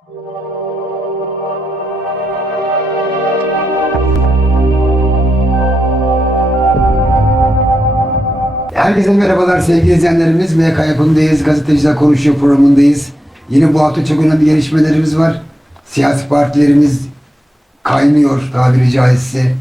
Herkese merhabalar sevgili izleyenlerimiz. MK yapımındayız. Gazeteciler Konuşuyor programındayız. Yine bu hafta çok önemli gelişmelerimiz var. Siyasi partilerimiz kaynıyor tabiri caizse.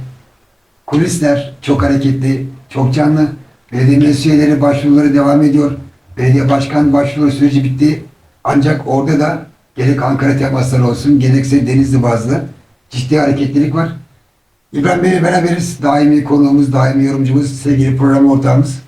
Kulisler çok hareketli, çok canlı. Belediye meclis üyeleri başvuruları devam ediyor. Belediye başkan başvuru süreci bitti. Ancak orada da gerek Ankara temasları olsun, gerekse Denizli bazlı ciddi hareketlilik var. İbrahim Bey'le beraberiz. Daimi konuğumuz, daimi yorumcumuz, sevgili program ortağımız.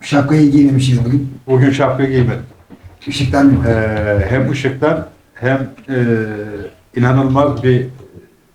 Şapkayı giymemişiz bugün. Bugün şapka giymedim. Işıktan mı? Ee, hem ışıktan hem e, inanılmaz bir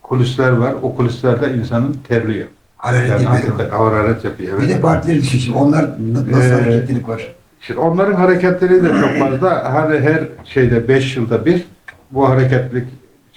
kulisler var. O kulislerde insanın terliyor. Hararet Yani yapıyor. hararet yapıyor. Bir Evet. de partileri düşün. Onlar nasıl Ee, hareketlilik var? Şimdi onların hareketleri de çok fazla. Hani her şeyde 5 yılda bir bu hareketlilik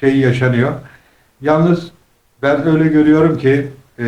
şeyi yaşanıyor. Yalnız ben öyle görüyorum ki e,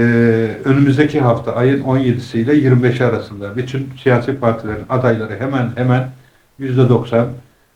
önümüzdeki hafta ayın 17'si ile 25 arasında bütün siyasi partilerin adayları hemen hemen %90,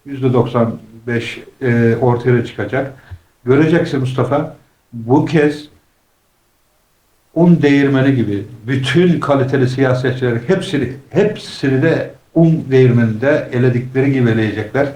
%95 e, ortaya çıkacak. Göreceksin Mustafa bu kez un değirmeni gibi bütün kaliteli siyasetçilerin hepsini hepsini de un değirmeninde eledikleri gibi eleyecekler.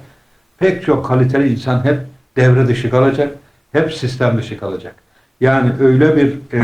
Pek çok kaliteli insan hep devre dışı kalacak, hep sistem dışı kalacak. Yani öyle bir e,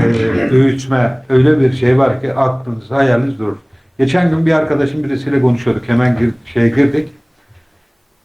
öğütme, öyle bir şey var ki aklınız, hayaliniz durur. Geçen gün bir arkadaşım birisiyle konuşuyorduk. Hemen gir, şeye girdik.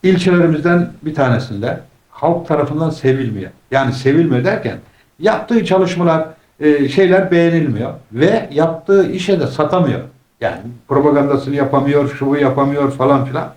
İlçelerimizden bir tanesinde halk tarafından sevilmiyor. Yani sevilmiyor derken yaptığı çalışmalar, e, şeyler beğenilmiyor ve yaptığı işe de satamıyor. Yani propagandasını yapamıyor, şubu yapamıyor falan filan.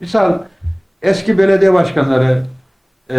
Misal eski belediye başkanları e,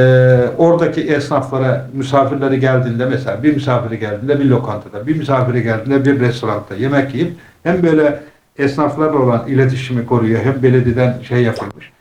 oradaki esnaflara misafirleri geldiğinde mesela bir misafiri geldiğinde bir lokantada, bir misafiri geldiğinde bir restoranda yemek yiyip hem böyle esnaflarla olan iletişimi koruyor hem belediyeden şey yapılmış.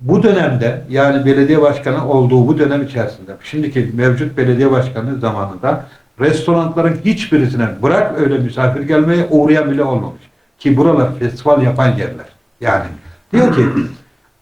Bu dönemde yani belediye başkanı olduğu bu dönem içerisinde şimdiki mevcut belediye başkanı zamanında restoranların hiçbirisine bırak öyle misafir gelmeye uğrayan bile olmamış. Ki buralar festival yapan yerler. Yani diyor ki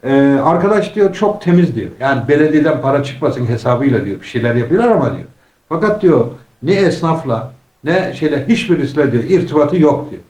e, arkadaş diyor çok temiz diyor. Yani belediyeden para çıkmasın hesabıyla diyor bir şeyler yapıyorlar ama diyor. Fakat diyor ne esnafla ne şeyle hiçbirisiyle diyor irtibatı yok diyor.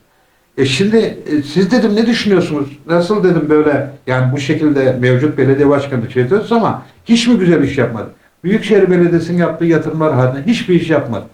E şimdi e, siz dedim ne düşünüyorsunuz? Nasıl dedim böyle yani bu şekilde mevcut belediye başkanı şey ediyorsunuz ama hiç mi güzel iş yapmadı? Büyükşehir Belediyesi'nin yaptığı yatırımlar halinde hiçbir iş yapmadı.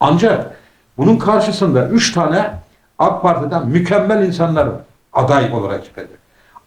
Ancak bunun karşısında üç tane AK Parti'den mükemmel insanlar. Aday olarak çıkacak.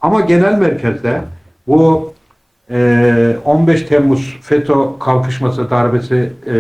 Ama genel merkezde bu e, 15 Temmuz FETÖ kalkışması darbesi e,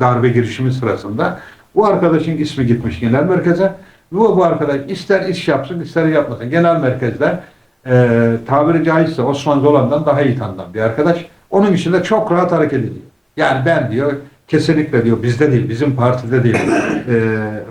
darbe girişimi sırasında bu arkadaşın ismi gitmiş genel merkeze. Bu, bu arkadaş ister iş yapsın ister yapmasın. Genel merkezde e, tabiri caizse Osman Zolan'dan daha iyi tanınan bir arkadaş. Onun içinde çok rahat hareket ediyor. Yani ben diyor kesinlikle diyor bizde değil bizim partide değil. E,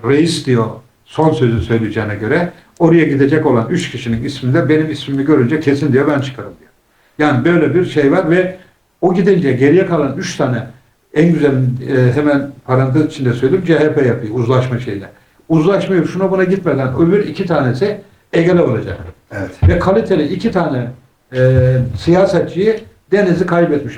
reis diyor son sözü söyleyeceğine göre oraya gidecek olan üç kişinin isminde benim ismimi görünce kesin diyor ben çıkarım diyor. Yani böyle bir şey var ve o gidince geriye kalan üç tane en güzel e, hemen parantez içinde söyleyeyim CHP yapıyor uzlaşma şeyle. Uzlaşmıyor şuna buna gitmeden öbür iki tanesi Ege'de olacak. Evet. Ve kaliteli iki tane e, siyasetçiyi Deniz'i kaybetmiş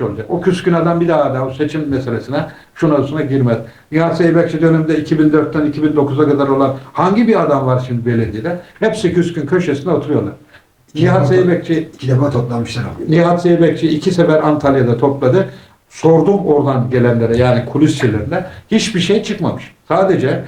olacak. O küskün adam bir daha da o seçim meselesine şuna şuna girmez. Nihat Zeybekçi döneminde 2004'ten 2009'a kadar olan hangi bir adam var şimdi belediyede? Hepsi küskün köşesinde oturuyorlar. Nihat Zeybekçi İki defa toplanmışlar ama. Nihat Zeybekçi iki sefer Antalya'da topladı. Sordum oradan gelenlere yani kulisçilerine hiçbir şey çıkmamış. Sadece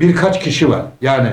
birkaç kişi var. Yani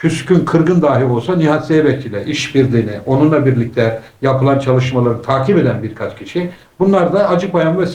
küskün kırgın dahi olsa Nihat Zeybekçi ile işbirliğini, onunla birlikte yapılan çalışmaları takip eden birkaç kişi. Bunlar da Acıpayam ve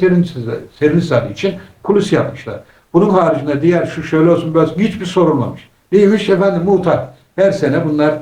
Serinhisar için kulis yapmışlar. Bunun haricinde diğer şu şöyle olsun böyle olsun hiçbir sorulmamış. Neymiş efendim muhtar. Her sene bunlar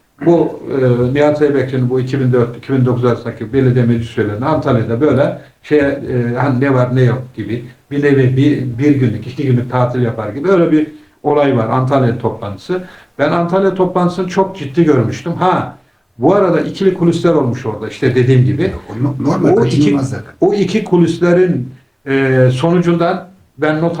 bu e, Nihat Zeybekçi'nin bu 2004-2009 arasındaki belediye meclis Antalya'da böyle şey e, hani ne var ne yok gibi bir nevi bir, bir günlük iki günlük tatil yapar gibi öyle bir olay var Antalya toplantısı. Ben Antalya toplantısını çok ciddi görmüştüm. Ha bu arada ikili kulisler olmuş orada işte dediğim gibi. O Normal O iki, o iki kulislerin e, sonucundan ben not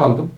aldım.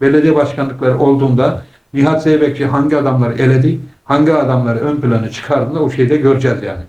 Belediye başkanlıkları olduğunda Nihat Zeybekçi hangi adamları eledi, hangi adamları ön plana çıkardığında o şeyde göreceğiz yani.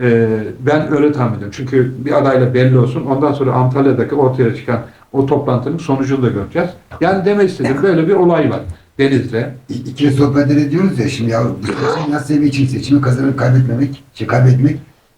Ee, ben öyle tahmin ediyorum. Çünkü bir adayla belli olsun. Ondan sonra Antalya'daki ortaya çıkan o toplantının sonucunu da göreceğiz. Yani demek istediğim böyle bir olay var. Deniz'de. İkili sohbetler ediyoruz ya şimdi ya Nihat Sevi için seçimi kazanıp kaybetmemek, şey kaybetmek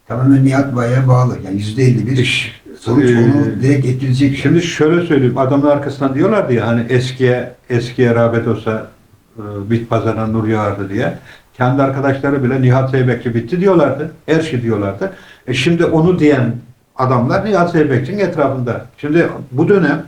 tamamen Nihat Bay'a bağlı. Yani yüzde elli bir sonuç e, onu direkt etkileyecek. Şimdi şöyle söyleyeyim, adamın arkasından diyorlardı ya hani eskiye eskiye rağbet olsa e, bit pazarına nur yağardı diye. Kendi arkadaşları bile Nihat Zeybekçi bitti diyorlardı. Her şey diyorlardı. E şimdi onu diyen adamlar Nihat Zeybekçi'nin etrafında. Şimdi bu dönem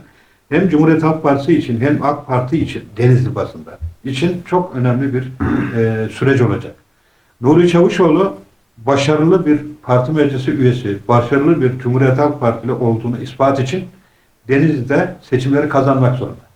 hem Cumhuriyet Halk Partisi için hem AK Parti için Denizli basında için çok önemli bir e, süreç olacak. Nuri Çavuşoğlu başarılı bir parti meclisi üyesi, başarılı bir Cumhuriyet Halk Partili olduğunu ispat için Denizli'de seçimleri kazanmak zorunda.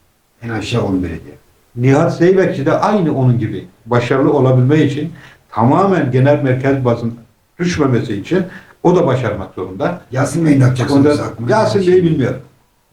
En aşağı 10 belediye. Nihat Zeybekçi de aynı onun gibi başarılı olabilme için tamamen genel merkez bazın düşmemesi için o da başarmak zorunda. Yasin Bey ne yapacak? Onda, Yasin. Bey'i bilmiyorum.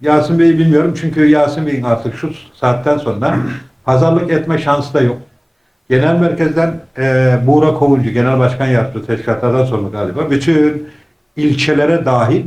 Yasin Bey'i bilmiyorum çünkü Yasin Bey'in artık şu saatten sonra pazarlık etme şansı da yok. Genel merkezden e, Buğra Kovuncu, Genel Başkan Yardımcısı teşkilatlardan sonra galiba bütün ilçelere dahil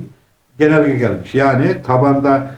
genelge gelmiş. Yani tabanda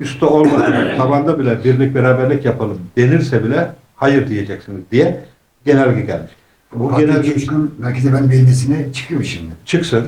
üstte olmadan tabanda bile birlik beraberlik yapalım denirse bile hayır diyeceksiniz diye genelge gelmiş. Bu Parti genelge Merkezi Ben Belediyesi'ne çıkıyor şimdi. çıksın.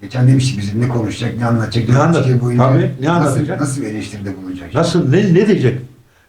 Geçen demiştik bize ne konuşacak, ne anlatacak. Ne dört anlat- Türkiye boyunca Tabii, ne nasıl, anlatacak? Nasıl bir eleştiride bulunacak? Nasıl ne ne diyecek?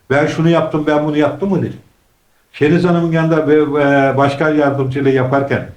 Ben şunu yaptım, ben bunu yaptım mı diyecek. Şeniz Hanım'ın yanında ve, ve başkan yardımcılığı yaparken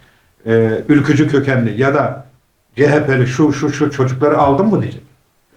e, ülkücü kökenli ya da CHP'li şu şu şu çocukları aldım mı diyecek.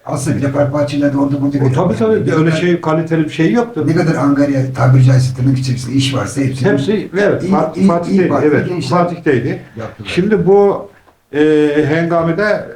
Aslında bile park bahçelerde orada burada. O tabii tabii öyle şey kaliteli bir şey yoktu. Ne kadar Angarya tabiri caizse tırnak içerisinde iş varsa hepsini Hepsi evet İyi- Fat- iyi- iyi Fatih'teydi. Evet Fatih'teydi. Şimdi bu e, hengamede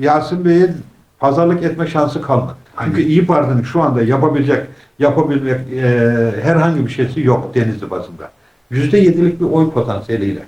Yasin Bey'in pazarlık etme şansı kalmadı. Çünkü. İyi Parti'nin şu anda yapabilecek, yapabilmek e, herhangi bir şeysi yok Denizli bazında. Yüzde yedilik bir oy potansiyeliyle.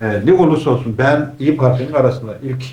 E, ne olursa olsun ben İyi Parti'nin arasında ilk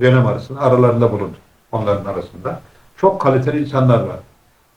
dönem arasında aralarında bulundum. Onların arasında. Çok kaliteli insanlar var.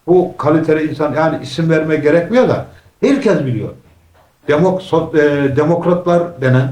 Bu kaliteli insan yani isim vermeye gerekmiyor da herkes biliyor. Demok, so- e, demokratlar denen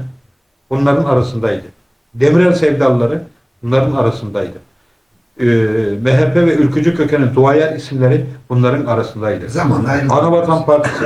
bunların arasındaydı. Demirel sevdalıları bunların arasındaydı. Ee, MHP ve ülkücü kökenin duayen isimleri bunların arasındaydı. Zamanla. Anavatan Partisi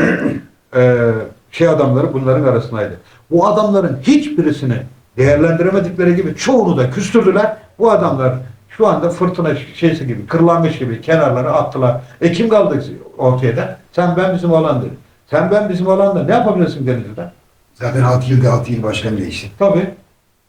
e, şey adamları bunların arasındaydı. Bu adamların hiçbirisini değerlendiremedikleri gibi çoğunu da küstürdüler. Bu adamlar şu anda fırtına şeysi gibi, kırlangıç gibi kenarlara attılar. E kim kaldı ortaya da? Sen ben bizim olan dedi. Sen ben bizim olan da ne yapabilirsin Denizli'de? Zaten 6 yılda 6 yıl başkan değişti. Tabii.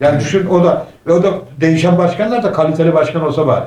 Yani düşün o da ve o da değişen başkanlar da kaliteli başkan olsa bari.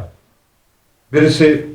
Birisi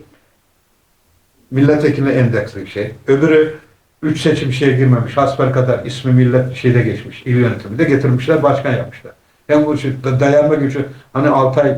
milletvekiline endeksli şey. Öbürü üç seçim şeye girmemiş. Hasbel kadar ismi millet şeyde geçmiş. İl yönetiminde getirmişler başkan yapmışlar. Hem bu da- dayanma gücü hani Altay e,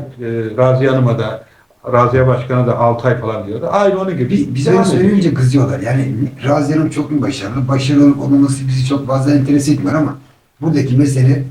Raziye Hanım'a da Raziye Başkan'a da Altay falan diyordu. Aynı onun gibi. Bi- Bize ediyor. söyleyince kızıyorlar. Yani Razi Hanım çok mu başarılı? Başarılı olmaması bizi çok fazla enterese etmiyor ama buradaki mesele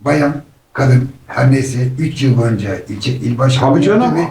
bayan, kadın her neyse 3 yıl boyunca ilçe, il başkanı Tabii canım. yaptı ve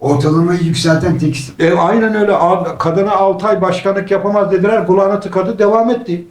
ortalamayı yükselten tek isim. E, aynen öyle. Kadına 6 ay başkanlık yapamaz dediler. Kulağına tıkadı. Devam etti.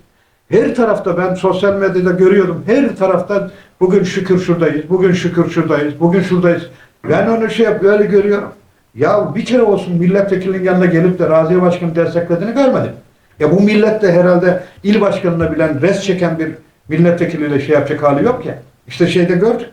Her tarafta ben sosyal medyada görüyorum. Her taraftan bugün şükür şuradayız. Bugün şükür şuradayız. Bugün şuradayız. Ben onu şey yap, böyle görüyorum. Ya bir kere olsun milletvekilinin yanına gelip de Raziye Başkanı desteklediğini görmedim. Ya bu millet de herhalde il başkanına bilen, res çeken bir milletvekiliyle şey yapacak hali yok ya. İşte şeyde gördük.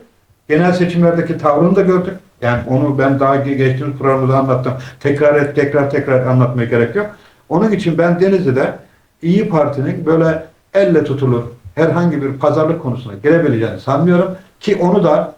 Genel seçimlerdeki tavrını da gördük. Yani onu ben daha ge- geçtiğimiz programda anlattım. Tekrar et, tekrar tekrar anlatmaya gerek yok. Onun için ben Denizli'de İyi Parti'nin böyle elle tutulur herhangi bir pazarlık konusuna gelebileceğini sanmıyorum. Ki onu da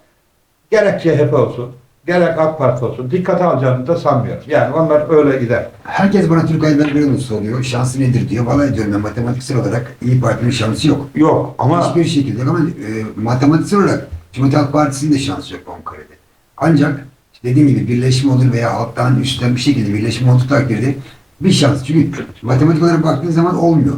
gerek CHP olsun, gerek AK Parti olsun dikkate alacağını da sanmıyorum. Yani onlar öyle gider. Herkes bana Türk Aydan bir soruyor. Şansı nedir diyor. Vallahi diyorum ben matematiksel olarak İyi Parti'nin şansı yok. Yok ama Hiçbir şekilde ama e, matematiksel olarak Cumhuriyet Halk Partisi'nin de şansı yok Ankara'da. Ancak işte dediğim gibi birleşme olur veya alttan üstten bir şekilde birleşme olduğu takdirde bir şans. Çünkü matematik olarak baktığın zaman olmuyor.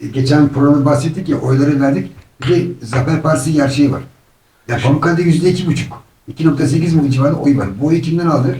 E, geçen programda bahsettik ya oyları verdik. Bir de Zafer Partisi gerçeği var. Ya Pamukkale'de yüzde iki buçuk. 2.8 mi civarında oy var. Bu oyu kimden aldı?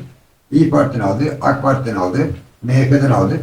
İyi Parti'den aldı, AK Parti'den aldı, MHP'den aldı.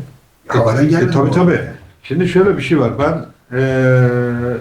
Havadan gelmedi. E, tabii tabii. Şimdi şöyle bir şey var. Ben eee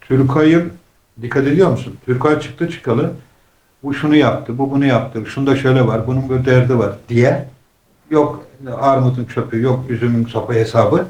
Türkay'ın Dikkat ediyor musun? Türkay çıktı çıkalı. Bu şunu yaptı, bu bunu yaptı, şunda şöyle var, bunun bir derdi var diye. Yok armutun çöpü, yok üzümün sopa hesabı.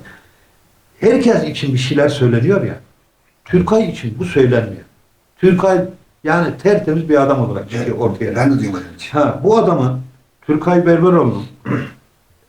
Herkes için bir şeyler söyleniyor ya. Türkay için bu söylenmiyor. Türkay yani tertemiz bir adam olarak çıkıyor ortaya. Ben de duymadım hiç. Ha, bu adamın Türkay Berberoğlu'nun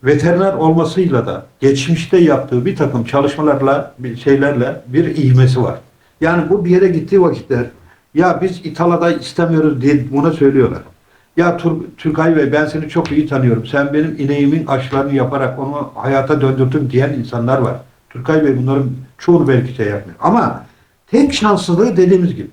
veteriner olmasıyla da geçmişte yaptığı bir takım çalışmalarla, bir şeylerle bir ihmesi var. Yani bu bir yere gittiği vakitler ya biz İtalya'da istemiyoruz diye buna söylüyorlar. Ya Tur Türkay Bey ben seni çok iyi tanıyorum. Sen benim ineğimin aşılarını yaparak onu hayata döndürdün diyen insanlar var. Türkay Bey bunların çoğunu belki şey yapmıyor. Ama tek şanssızlığı dediğimiz gibi.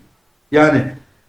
Yani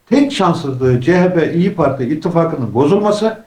tek şanssızlığı CHP İyi Parti ittifakının bozulması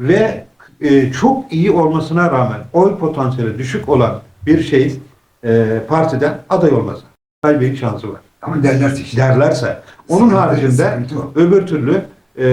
ve e, çok iyi olmasına rağmen oy potansiyeli düşük olan bir şey e, partiden aday olması. Bey'in şansı var Ama derlerse işte. derlerse onun Sıkıntı- haricinde sıkıntı öbür türlü e,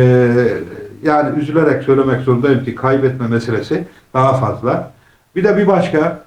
yani üzülerek söylemek zorundayım ki kaybetme meselesi daha fazla. Bir de bir başka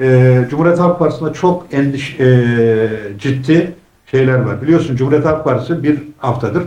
e, Cumhuriyet Halk Partisi'nde çok endiş, e, ciddi şeyler var. Biliyorsun Cumhuriyet Halk Partisi bir haftadır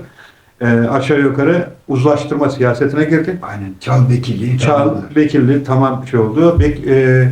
e, aşağı yukarı uzlaştırma siyasetine girdi. Aynen. Çal Bekirli'yi Çağ tamamlar. Bekirli tamam şey oldu. Bek, e,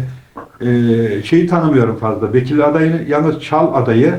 e, şeyi tanımıyorum fazla. Bekirli adayını yalnız Çal adayı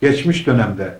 geçmiş dönemde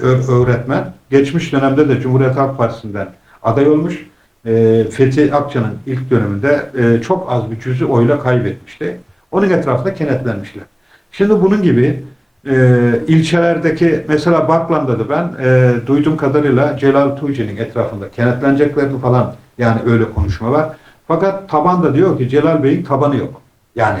öğretmen, geçmiş dönemde de Cumhuriyet Halk Partisi'nden aday olmuş. E, Fethi Akça'nın ilk döneminde e, çok az bir cüzü oyla kaybetmişti. Onun etrafında kenetlenmişler. Şimdi bunun gibi e, ilçelerdeki mesela Baklan'da da ben e, duyduğum kadarıyla Celal Tuğcu'nun etrafında kenetleneceklerini falan yani öyle konuşma var. Fakat taban da diyor ki Celal Bey'in tabanı yok. Yani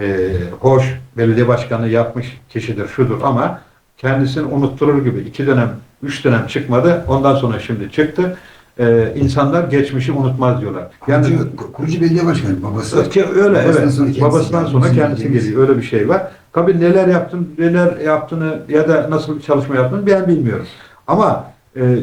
e, hoş belediye başkanı yapmış kişidir şudur ama kendisini unutturur gibi iki dönem, üç dönem çıkmadı. Ondan sonra şimdi çıktı. E, insanlar geçmişi unutmaz diyorlar. Yani Kurucu, kurucu belediye başkanı babası. öyle Babasından evet. sonra kendisi Babasından sonra geliyor. Öyle bir şey var. Tabii neler yaptın, neler yaptığını ya da nasıl bir çalışma yaptığını ben bilmiyorum. Ama e,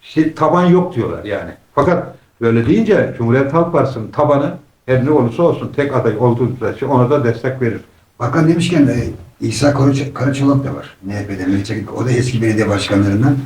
şey, taban yok diyorlar yani. Fakat böyle deyince Cumhuriyet Halk Partisi'nin tabanı her ne olursa olsun tek aday olduğu sürece ona da destek verir. Bakan demişken de İsa Karaç- Karaçolak da var. MHP'den. O da eski belediye başkanlarından.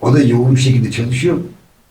O da yoğun bir şekilde çalışıyor.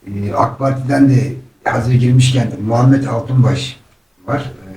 Ee, AK Parti'den de hazır girmişken Muhammed Altunbaş var. Ee,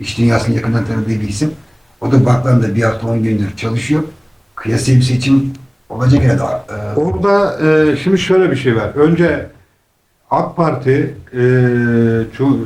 İş dünyasını yakından tanıdığı bir isim. O da Baklan'da bir hafta on gündür çalışıyor. Kıyasaya bir seçim olacak herhalde. Ee, Orada e, şimdi şöyle bir şey var. Önce AK Parti e, Cu-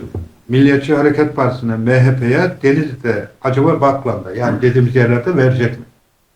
Milliyetçi Hareket Partisi'ne, MHP'ye Denizli'de acaba Baklan'da yani dediğimiz yerlerde verecek mi?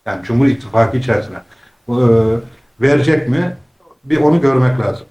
Yani Cumhur İttifakı içerisine e, verecek mi? Bir onu görmek lazım.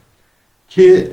Ki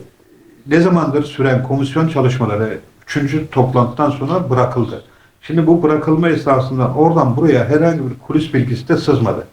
ne zamandır süren komisyon çalışmaları üçüncü toplantıdan sonra bırakıldı. Şimdi bu bırakılma esnasında oradan buraya herhangi bir kulis bilgisi de sızmadı.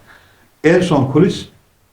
En son kulis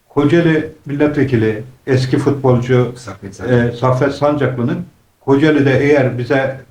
Kocaeli milletvekili, eski futbolcu Saffet Sancak. e, Saffet Sancaklı'nın Kocaeli'de eğer bize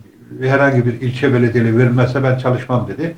herhangi bir ilçe belediyeli verilmezse ben çalışmam dedi.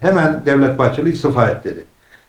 Hemen Devlet Bahçeli istifa et dedi.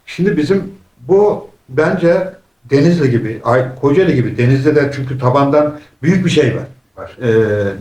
Şimdi bizim bu bence Denizli gibi, Kocaeli gibi Denizli'de de çünkü tabandan büyük bir şey var. var. E,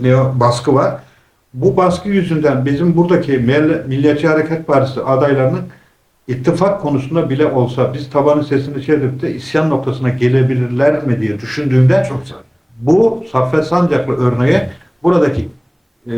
ne baskı var. Bu baskı yüzünden bizim buradaki Mill- Milliyetçi Hareket Partisi adaylarının ittifak konusunda bile olsa biz tabanın sesini edip de isyan noktasına gelebilirler mi diye düşündüğümde Çok zor. bu Saffet Sancaklı örneği buradaki e,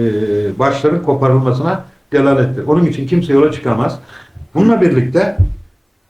başların koparılmasına delalettir. Onun için kimse yola çıkamaz. Bununla birlikte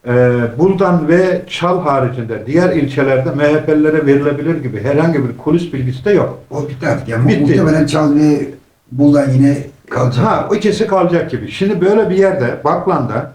e, Buldan ve Çal haricinde diğer ilçelerde MHP'lilere verilebilir gibi herhangi bir kulis bilgisi de yok. O artık. Yani Bitti. Muhtemelen Çal ve Buldan yine kalacak. Ha, o ikisi kalacak gibi. Şimdi böyle bir yerde Baklan'da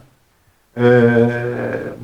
e,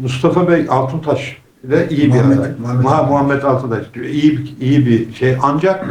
Mustafa Bey Altuntaş ile iyi bir aday. Muhammed- Muhammed, Muhammed Altuntaş iyi bir- iyi bir şey. Ancak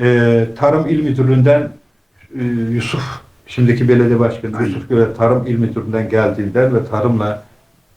e, Tarım İl Müdürlüğü'nden e, Yusuf şimdiki belediye başkanı Aynen. Yusuf Göre Tarım İl Müdürlüğü'nden geldiğinden ve tarımla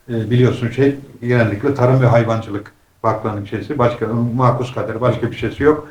e, biliyorsun şey genellikle tarım ve hayvancılık Baklan'ın şeysi başka makus kader başka bir şeysi yok.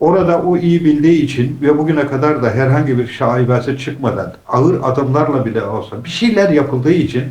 Orada o iyi bildiği için ve bugüne kadar da herhangi bir şaibesi çıkmadan ağır adımlarla bile olsa bir şeyler yapıldığı için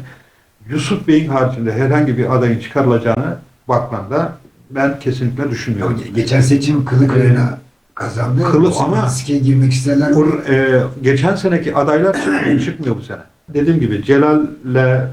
Yusuf Bey'in haricinde herhangi bir adayın çıkarılacağını Baklan'da ben kesinlikle düşünmüyorum. ge- geçen seçim kılı kırığına kazandı. Kılı ama- riske girmek isterler mi? O, e, geçen seneki adaylar çıkmıyor, çıkmıyor bu sene. Dediğim gibi Celal'le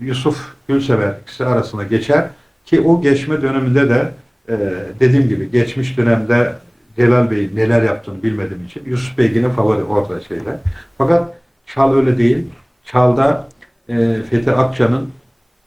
Yusuf Gülsever ikisi arasında geçer Ki o geçme döneminde de e, dediğim gibi geçmiş dönemde Celal Bey neler yaptığını bilmediğim için Yusuf Bey yine favori orada şeyler. Fakat Çal öyle değil. Çal'da e, Fethi Akça'nın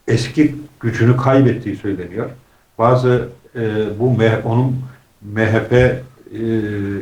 eski gücünü kaybettiği söyleniyor. Bazı e, bu onun MHP e,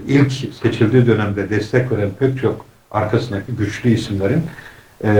ilk seçildiği dönemde destek veren pek çok arkasındaki güçlü isimlerin e,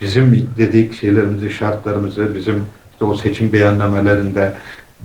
bizim dedik şeylerimizi, şartlarımızı, bizim işte o seçim beyannamelerinde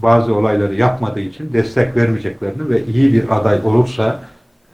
bazı olayları yapmadığı için destek vermeyeceklerini ve iyi bir aday olursa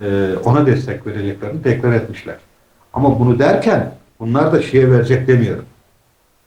e, ona destek vereceklerini deklar etmişler. Ama bunu derken bunlar da şeye verecek demiyorum.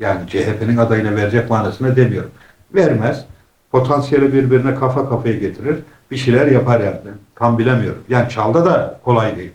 Yani CHP'nin adayına verecek manasına demiyorum. Vermez. Potansiyeli birbirine kafa kafaya getirir. Bir şeyler yapar yani. Tam bilemiyorum. Yani Çal'da da kolay değil.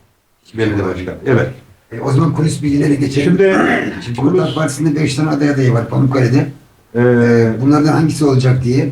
Belediye başkanı. Evet. E, o zaman kulis bilgileri geçelim. Şimdi Şimdi Cumhuriyet Partisi'nde 5 tane aday adayı var Pamukkale'de. e, Ee, bunlardan hangisi olacak diye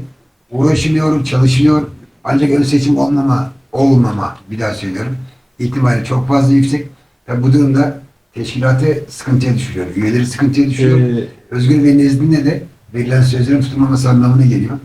uğraşılıyor, çalışılıyor. Ancak ön seçim olmama, olmama bir daha söylüyorum. ihtimali çok fazla yüksek. Tabi bu durumda teşkilatı sıkıntıya düşürüyor. Üyeleri sıkıntıya düşürüyor. e, Özgür Bey nezdinde de verilen sözlerin tutulmaması anlamına geliyor.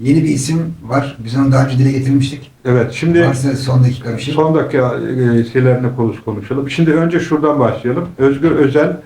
Yeni bir isim var. Biz onu daha önce dile getirmiştik. evet. Şimdi Varsa son dakika bir şey. Son dakika e, şeylerine konuş konuşalım. Şimdi önce şuradan başlayalım. Özgür Özel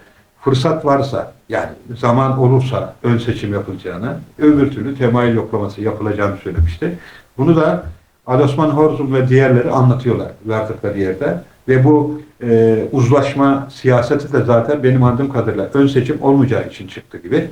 fırsat varsa yani zaman olursa ön seçim yapılacağını, öbür türlü temayül yoklaması yapılacağını söylemişti. Bunu da Ali Osman Horzum ve diğerleri anlatıyorlar verdikleri yerde. Ve bu e, uzlaşma siyaseti de zaten benim anladığım kadarıyla ön seçim olmayacağı için çıktı gibi.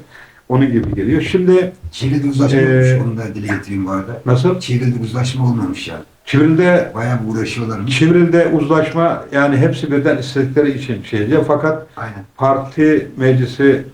Onun gibi geliyor. Şimdi Çivril'de uzlaşma Ee, olmuş. Onu da dile getireyim bu arada. nasıl? Çivril'de uzlaşma olmamış yani. Çivril'de Bayağı uğraşıyorlarmış. Çivril'de uzlaşma yani hepsi birden istedikleri için şey diyor. Fakat Aynen. parti meclisi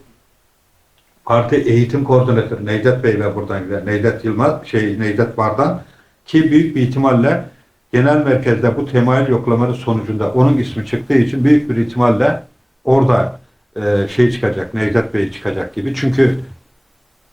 parti eğitim koordinatörü Necdet Bey ve buradan gider. Necdet Yılmaz, şey Necdet Bardan ki büyük bir ihtimalle genel merkezde bu temayül yoklamaları sonucunda onun ismi çıktığı için büyük bir ihtimalle orada e, şey çıkacak, Necdet Bey çıkacak gibi. Çünkü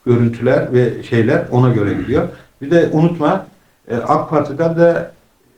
görüntüler ve şeyler ona göre gidiyor. Bir de unutma e, AK Parti'den de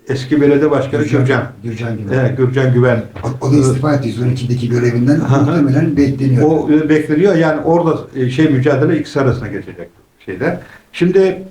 eski belediye başkanı Gürcan. Gürcan gibi. Evet, Gürcan Güven O, o da istifa etti 112'deki görevinden. Muhtemelen bekleniyor. O e, bekleniyor. Yani orada e, şey mücadele ikisi arasında geçecek şeyler. Şimdi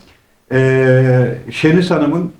e, Şeniz Hanım'ın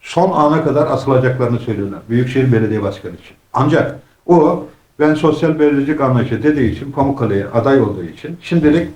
son ana kadar asılacaklarını söylüyorlar. Büyükşehir Belediye Başkanı için. Ancak o ben sosyal belediyecilik anlayışı dediği için Pamukkale'ye aday olduğu için şimdilik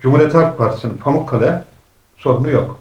Cumhuriyet Halk Partisi'nin Pamukkale sorunu yok.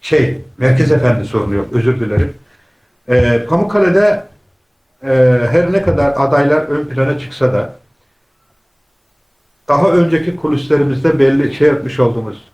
Şey, Merkez Efendi sorunu yok. Özür dilerim. E, Pamukkale'de e, her ne kadar adaylar ön plana çıksa da daha önceki kulislerimizde belli şey yapmış olduğumuz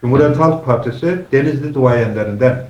Cumhuriyet Halk Partisi Denizli duayenlerinden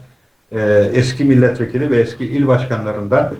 e, eski milletvekili ve eski il başkanlarından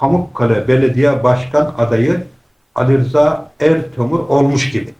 Pamukkale Belediye Başkan adayı Ali Rıza Ertömür olmuş gibi.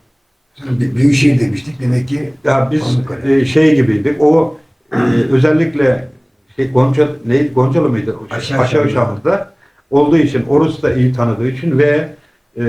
Büyükşehir demiştik. Demek ki Ya biz e, şey gibiydik. O e, özellikle şey, Gonca neydi Goncalı mıydı? Şey, Aşağı Aşağı. Şam'da olduğu için orası da iyi tanıdığı için ve e,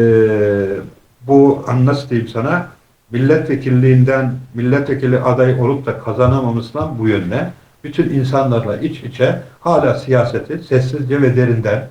bu nasıl diyeyim sana milletvekilliğinden milletvekili aday olup da kazanamamasından bu yönde bütün insanlarla iç içe hala siyaseti sessizce ve derinden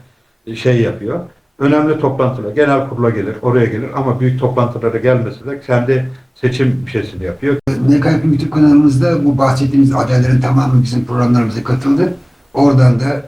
şey yapıyor. Önemli toplantılar, genel kurula gelir, oraya gelir ama büyük toplantılara gelmese de kendi seçim şeysini yapıyor. MKP YouTube kanalımızda bu bahsettiğimiz adayların tamamı bizim programlarımıza katıldı. Oradan da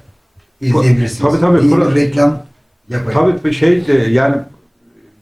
izleyebilirsiniz. Tabii, tabii. İyi bir reklam yapayım. Tabii bir şey de yani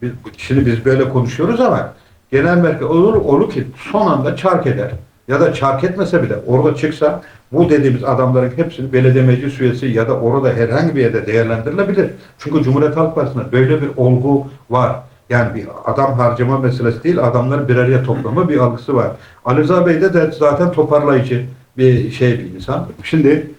biz, şimdi biz böyle konuşuyoruz ama genel merkez olur, olur ki son anda çark eder. Ya da çark etmese bile orada çıksa bu dediğimiz adamların hepsini belediye meclis üyesi ya da orada herhangi bir yerde değerlendirilebilir. Çünkü Cumhuriyet Halk Partisi'nde böyle bir olgu var. Yani bir adam harcama meselesi değil, adamları bir araya toplama bir algısı var. Ali Rıza Bey de, de zaten toparlayıcı bir şey bir insan. Şimdi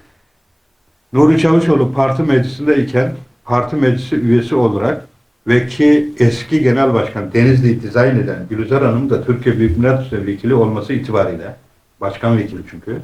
Nuri Çavuşoğlu parti meclisindeyken parti meclisi üyesi olarak ve ki eski genel başkan Denizli'yi dizayn eden Gülizar Hanım da Türkiye Büyük Millet Meclisi vekili olması itibariyle başkan vekili çünkü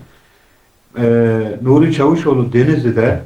ee, Nuri Çavuşoğlu Denizli'de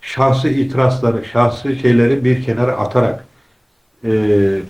şahsi itirazları, şahsi şeyleri bir kenara atarak e,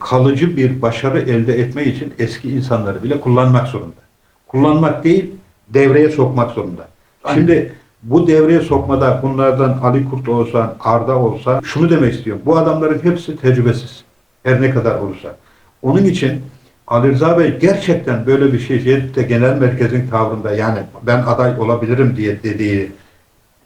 kalıcı bir başarı elde etmek için eski insanları bile kullanmak zorunda. Kullanmak değil, devreye sokmak zorunda. Aynen. Şimdi bu devreye sokmada bunlardan Ali Kurt olsa, Arda olsa şunu demek istiyorum. Bu adamların hepsi tecrübesiz. Her ne kadar olursa. Onun için Ali Rıza Bey gerçekten böyle bir şey Cedid'de genel merkezin tavrında yani ben aday olabilirim diye dediği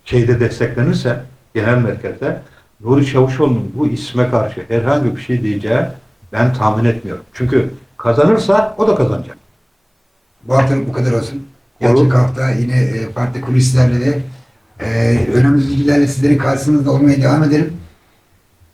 şeyde desteklenirse genel merkezde Nuri Çavuşoğlu'nun bu isme karşı herhangi bir şey diyeceği ben tahmin etmiyorum. Çünkü kazanırsa o da kazanacak. Bu haftalık bu kadar olsun. Gelecek hafta yine e, farklı kulislerle de e, önemli bilgilerle sizlerin karşısınızda olmaya devam ederim.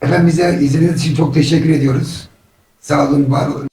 Efendim bize izlediğiniz için çok teşekkür ediyoruz. Sağ olun, var olun.